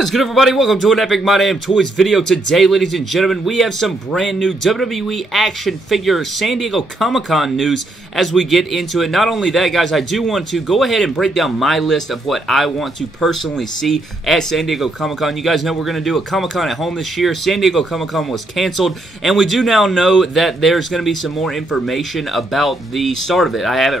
What is good everybody? Welcome to an Epic My Damn Toys video. Today, ladies and gentlemen, we have some brand new WWE action figure San Diego Comic-Con news as we get into it. Not only that, guys, I do want to go ahead and break down my list of what I want to personally see at San Diego Comic-Con. You guys know we're going to do a Comic-Con at home this year. San Diego Comic-Con was canceled, and we do now know that there's going to be some more information about the start of it. I have it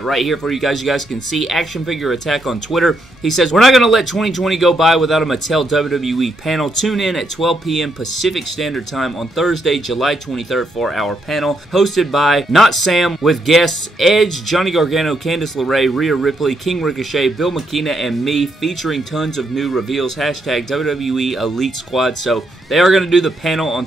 right here for you guys. You guys can see Action Figure Attack on Twitter. He says, we're not going to let 2020 go by without a Mattel WWE panel. Tune in at 12 p.m. Pacific Standard Time on Thursday, July 23rd for our panel, hosted by Not Sam, with guests Edge, Johnny Gargano, Candice LeRae, Rhea Ripley, King Ricochet, Bill Miekina, and me, featuring tons of new reveals. Hashtag WWE Elite Squad. So they are going to do the panel on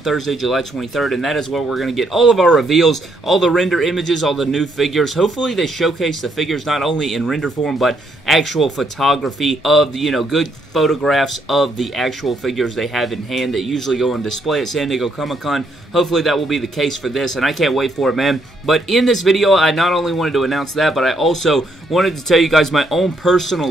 Thursday, July 23rd, and that is where we're going to get all of our reveals, all the render images, all the new figures. Hopefully, they showcase the figures not only in render form, but actual photography of, the you know, good photographs of the actual figures they have in hand that usually go on display at San Diego Comic-Con. Hopefully, that will be the case for this, and I can't wait for it, man. But in this video, I not only wanted to announce that, but I also wanted to tell you guys my own personal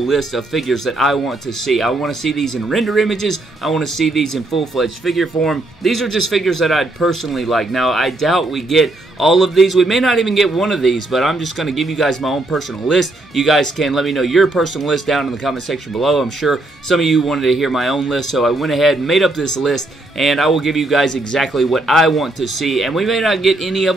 list of figures that I want to see. I want to see these in render images. I want to see these in full-fledged figure form. These are just figures that I'd personally like. Now, I doubt we get all of these. We may not even get one of these, but I'm just going to give you guys my own personal list. You guys can let me know your personal list down in the comment section below. I'm sure some of you wanted to hear my own list, so I went ahead and made up this list, and I will give you guys exactly what I want to see. And we may not get any of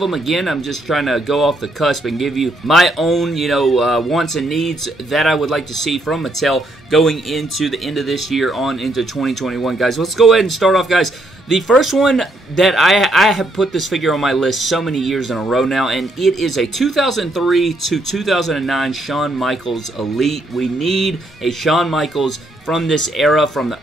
them again. I'm just trying to go off the cusp and give you my own, you know, uh, wants and needs that I would like to see from Mattel going into the end of this year on into 2021, guys. Let's go ahead and start off, guys. The first one that I, I have put this figure on my list so many years in a row now, and it is a 2003 to 2009 Shawn Michaels Elite. We need a Shawn Michaels from this era, from the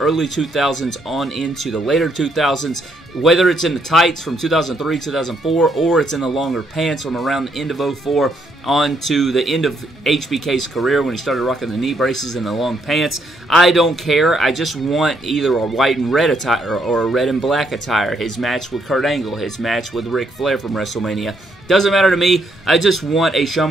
early 2000s on into the later 2000s, whether it's in the tights from 2003, 2004, or it's in the longer pants from around the end of 04 on to the end of HBK's career when he started rocking the knee braces and the long pants. I don't care. I just want either a white and red attire or a red and black attire. His match with Kurt Angle, his match with Ric Flair from WrestleMania. Doesn't matter to me. I just want a Shawn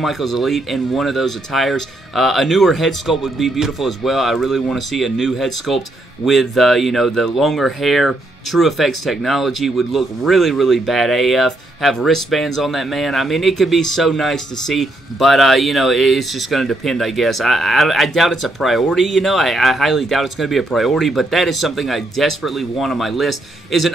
Michaels Elite in one of those attires. Uh, a newer head sculpt would be beautiful as well. I really want to see a new head sculpt with, uh, you know, the longer hair, TrueFX technology would look really, really bad AF. Have wristbands on that man. I mean, it could be so nice to see, but, uh, you know, it's just going to depend, I guess. I, I, I, doubt it's a priority, you know. I, I highly doubt it's going to be a priority, but that is something I desperately want on my list is an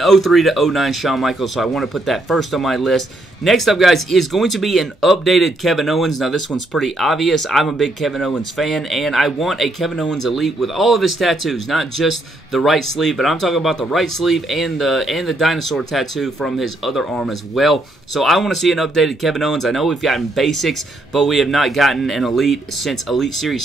03 to 09 Shawn Michaels, so I want to put that first on my list. Next up, guys, is going to be an updated Kevin Owens. Now, this one's pretty obvious. I'm a big Kevin Owens fan, and I want a Kevin Owens Elite with all of his tattoos, not just the right sleeve, but I'm talking about the right sleeve and the and the dinosaur tattoo from his other arm as well. So I want to see an updated Kevin Owens. I know we've gotten basics, but we have not gotten an Elite since Elite Series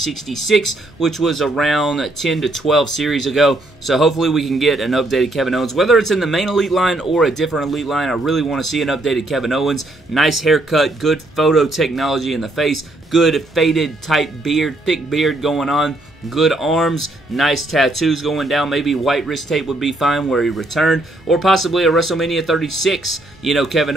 66, which was around 10 to 12 series ago. So hopefully we can get an updated Kevin Owens, whether it's in the main Elite line or a different Elite line. I really want to see an updated Kevin. Owens. Nice haircut, good photo technology in the face, good faded type beard, thick beard going on. Good arms, nice tattoos going down. Maybe white wrist tape would be fine where he returned. Or possibly a WrestleMania 36. You know, Kevin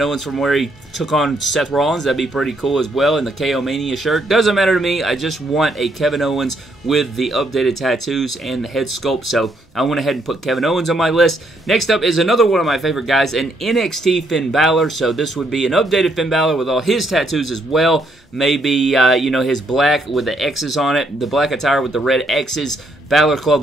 Owens from where he took on Seth Rollins. That'd be pretty cool as well in the KO Mania shirt. Doesn't matter to me. I just want a Kevin Owens with the updated tattoos and the head sculpt. So I went ahead and put Kevin Owens on my list. Next up is another one of my favorite guys, an NXT Finn Balor. So this would be an updated Finn Balor with all his tattoos as well. Maybe, uh, you know, his black with the X's on it, the black attire with the red X's, Balor Club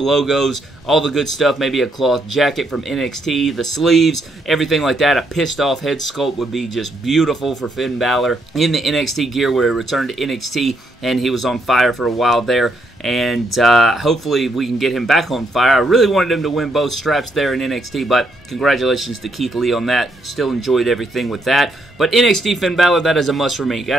logos, all the good stuff, maybe a cloth jacket from NXT, the sleeves, everything like that. A pissed off head sculpt would be just beautiful for Finn Balor in the NXT gear where he returned to NXT and he was on fire for a while there and uh, hopefully we can get him back on fire. I really wanted him to win both straps there in NXT, but congratulations to Keith Lee on that. Still enjoyed everything with that. But NXT Finn Balor, that is a must for me. Got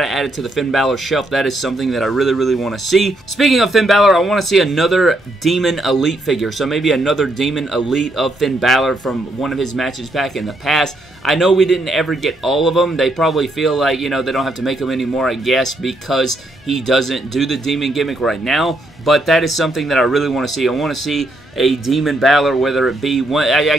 to add it to the Finn Balor shelf. That is something that I really, really want to see. Speaking of Finn Balor, I want to see another Demon Elite figure. So maybe another Demon Elite of Finn Balor from one of his matches back in the past. I know we didn't ever get all of them. They probably feel like, you know, they don't have to make them anymore, I guess, because he doesn't do the Demon gimmick right now. But that is something that I really want to see. I want to see a Demon Balor, whether it be one, I, I,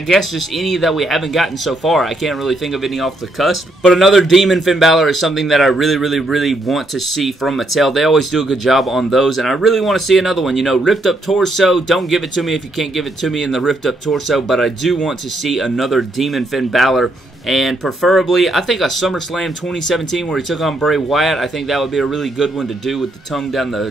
guess just any that we haven't gotten so far. I can't really think of any off the cusp. But another Demon Finn Balor is something that I really, really, really want to see from Mattel. They always do a good job on those, and I really want to see another one. You know, ripped up torso. Don't give it to me if you can't give it to me in the ripped up torso, but I do want to see another Demon Finn Balor and preferably, I think a SummerSlam 2017 where he took on Bray Wyatt, I think that would be a really good one to do with the tongue down the,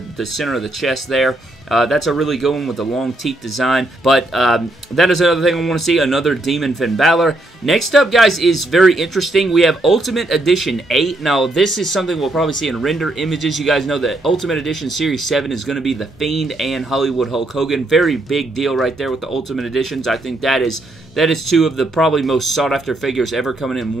the center of the chest there. Uh, that's a really good one with the long teeth design. But um, that is another thing I want to see, another Demon Finn Balor. Next up, guys, is very interesting. We have Ultimate Edition 8. Now, this is something we'll probably see in render images. You guys know that Ultimate Edition Series 7 is going to be The Fiend and Hollywood Hulk Hogan. Very big deal right there with the Ultimate Editions. I think that is that is two of the probably most sought after figures ever coming in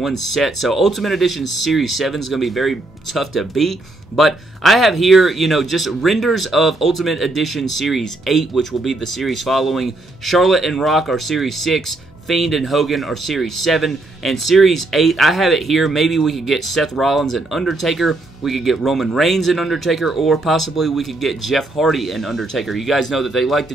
one set. So Ultimate Edition Series 7 is going to be very tough to beat. But I have here, you know, just renders of Ultimate Edition Series 8, which will be the series following. Charlotte and Rock are Series 6. Fiend and Hogan are Series 7. And Series 8, I have it here. Maybe we could get Seth Rollins and Undertaker. We could get Roman Reigns and Undertaker. Or possibly we could get Jeff Hardy and Undertaker. You guys know that they like to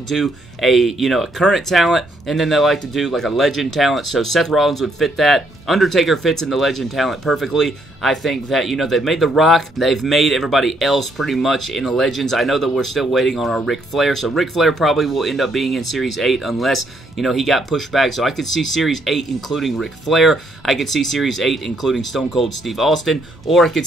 do a, you know, a current talent. And then they like to do like a legend talent. So Seth Rollins would fit that. Undertaker fits in the legend talent perfectly. I think that, you know, they've made The Rock. They've made everybody else pretty much in the Legends. I know that we're still waiting on our Ric Flair. So Ric Flair probably will end up being in Series 8 unless, you know, he got pushed back. So I could see Series 8 including Ric Flair. I could see Series 8 including Stone Cold Steve Austin. Or I could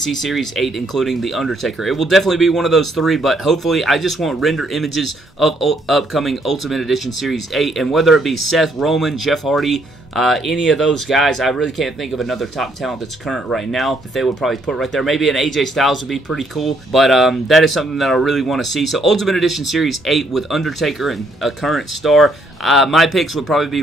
see Series 8 including The Undertaker. It will definitely be one of those three, but hopefully I just want render images of upcoming Ultimate Edition Series 8. And whether it be Seth, Roman, Jeff Hardy, uh, any of those guys, I really can't think of another top talent that's current right now that they would probably put right there. Maybe an AJ Styles would be pretty cool, but um, that is something that I really want to see. So Ultimate Edition Series 8 with Undertaker and a current star. Uh, my picks would probably be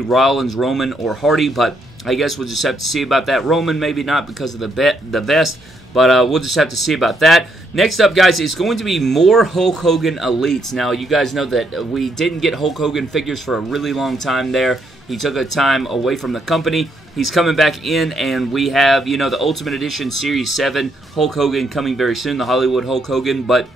Rollins, Roman, or Hardy, but I guess we'll just have to see about that. Roman, maybe not because of the, bet, the vest, but uh, we'll just have to see about that. Next up, guys, is going to be more Hulk Hogan Elites. Now, you guys know that we didn't get Hulk Hogan figures for a really long time there. He took a time away from the company. He's coming back in, and we have, you know, the Ultimate Edition Series 7 Hulk Hogan coming very soon, the Hollywood Hulk Hogan. But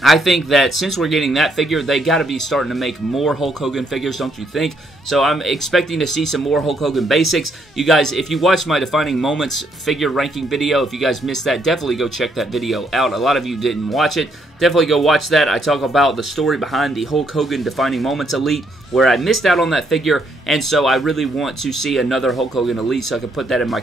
I think that since we're getting that figure, they got to be starting to make more Hulk Hogan figures, don't you think? So I'm expecting to see some more Hulk Hogan basics. You guys, if you watched my Defining Moments figure ranking video, if you guys missed that, definitely go check that video out. A lot of you didn't watch it. Definitely go watch that. I talk about the story behind the Hulk Hogan Defining Moments Elite, where I missed out on that figure, and so I really want to see another Hulk Hogan Elite so I can put that in my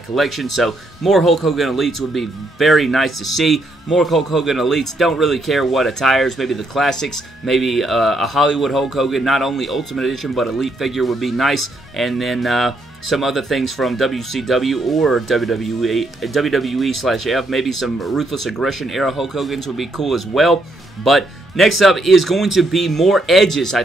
collection. So more Hulk Hogan Elites would be very nice to see. More Hulk Hogan Elites. Don't really care what attires. Maybe the classics. Maybe uh, a Hollywood Hulk Hogan, not only Ultimate Edition, but Elite figure would be nice. And then... Uh, some other things from WCW or WWE, WWE slash F. Maybe some Ruthless Aggression era Hulk Hogan's would be cool as well. But next up is going to be more edges. I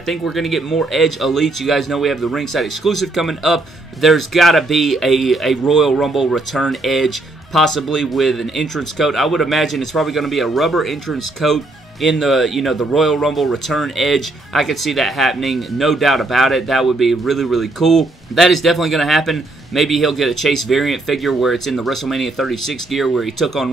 think we're going to get more edge elites. You guys know we have the ringside exclusive coming up. There's got to be a, a Royal Rumble return edge, possibly with an entrance coat. I would imagine it's probably going to be a rubber entrance coat in the you know the Royal Rumble return edge. I could see that happening, no doubt about it. That would be really really cool. That is definitely going to happen. Maybe he'll get a Chase variant figure where it's in the WrestleMania 36 gear where he took on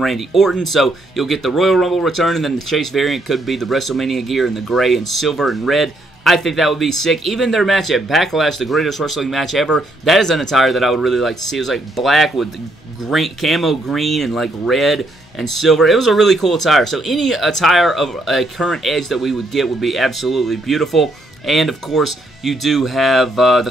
Randy Orton. So you'll get the Royal Rumble return, and then the Chase variant could be the WrestleMania gear in the gray and silver and red. I think that would be sick. Even their match at Backlash, the greatest wrestling match ever, that is an attire that I would really like to see. It was like black with green, camo green and like red and silver. It was a really cool attire. So any attire of a current Edge that we would get would be absolutely beautiful. And of course, you do have uh, the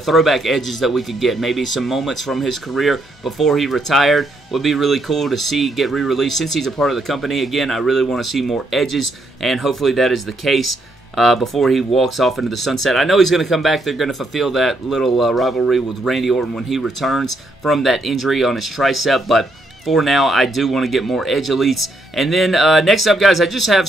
throwback edges that we could get. Maybe some moments from his career before he retired would be really cool to see get re-released. Since he's a part of the company, again, I really want to see more edges, and hopefully that is the case uh, before he walks off into the sunset. I know he's going to come back. They're going to fulfill that little uh, rivalry with Randy Orton when he returns from that injury on his tricep, but for now, I do want to get more Edge Elites. And then uh, next up, guys, I just have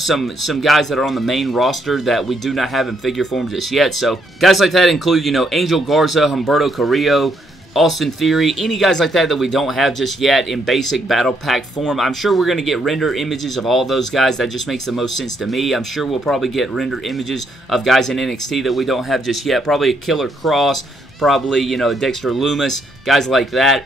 some some guys that are on the main roster that we do not have in figure form just yet. So guys like that include, you know, Angel Garza, Humberto Carrillo, Austin Theory, any guys like that that we don't have just yet in basic Battle Pack form. I'm sure we're going to get render images of all those guys. That just makes the most sense to me. I'm sure we'll probably get render images of guys in NXT that we don't have just yet. Probably a Killer Kross, probably, you know, Dexter Lumis, guys like that.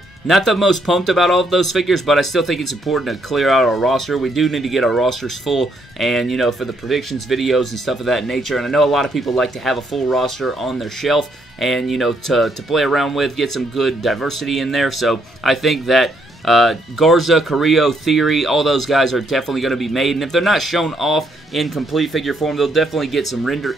Not the most pumped about all of those figures, but I still think it's important to clear out our roster. We do need to get our rosters full, and, you know, for the predictions videos and stuff of that nature, and I know a lot of people like to have a full roster on their shelf, and, you know, to, to play around with, get some good diversity in there, so I think that uh, Garza, Carrillo, Theory, all those guys are definitely going to be made. And if they're not shown off in complete figure form, they'll definitely get some render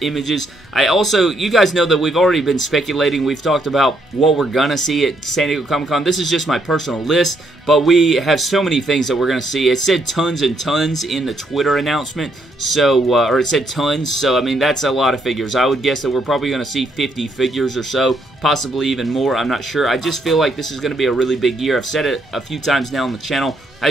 images. I also, you guys know that we've already been speculating. We've talked about what we're going to see at San Diego Comic Con. This is just my personal list, but we have so many things that we're going to see. It said tons and tons in the Twitter announcement, so, uh, or it said tons, so I mean, that's a lot of figures. I would guess that we're probably going to see 50 figures or so possibly even more. I'm not sure. I just feel like this is going to be a really big year. I've said it a few times now on the channel. I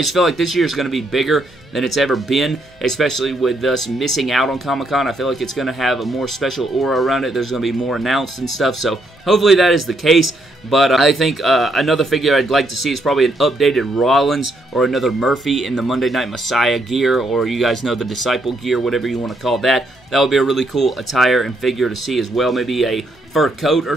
just feel like this year is going to be bigger than it's ever been, especially with us missing out on Comic-Con. I feel like it's going to have a more special aura around it. There's going to be more announced and stuff, so hopefully that is the case. But uh, I think uh, another figure I'd like to see is probably an updated Rollins or another Murphy in the Monday Night Messiah gear, or you guys know the Disciple gear, whatever you want to call that. That would be a really cool attire and figure to see as well. Maybe a fur coat or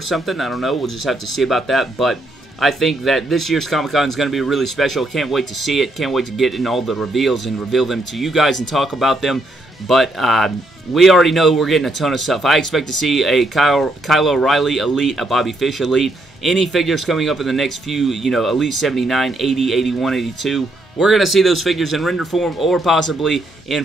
something. I don't know. We'll just have to see about that. But I think that this year's Comic Con is going to be really special. Can't wait to see it. Can't wait to get in all the reveals and reveal them to you guys and talk about them. But um, we already know we're getting a ton of stuff. I expect to see a Kyle, Kyle O'Reilly Elite, a Bobby Fish Elite, any figures coming up in the next few, you know, Elite 79, 80, 81, 82. We're going to see those figures in render form or possibly in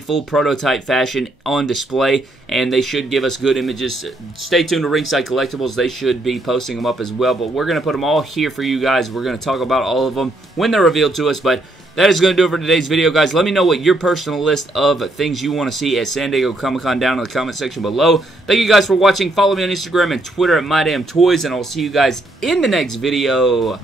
full prototype fashion on display, and they should give us good images. Stay tuned to Ringside Collectibles. They should be posting them up as well, but we're going to put them all here for you guys. We're going to talk about all of them when they're revealed to us, but that is going to do it for today's video, guys. Let me know what your personal list of things you want to see at San Diego Comic-Con down in the comment section below. Thank you guys for watching. Follow me on Instagram and Twitter at MyDamnToys, and I'll see you guys in the next video.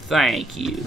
Thank you.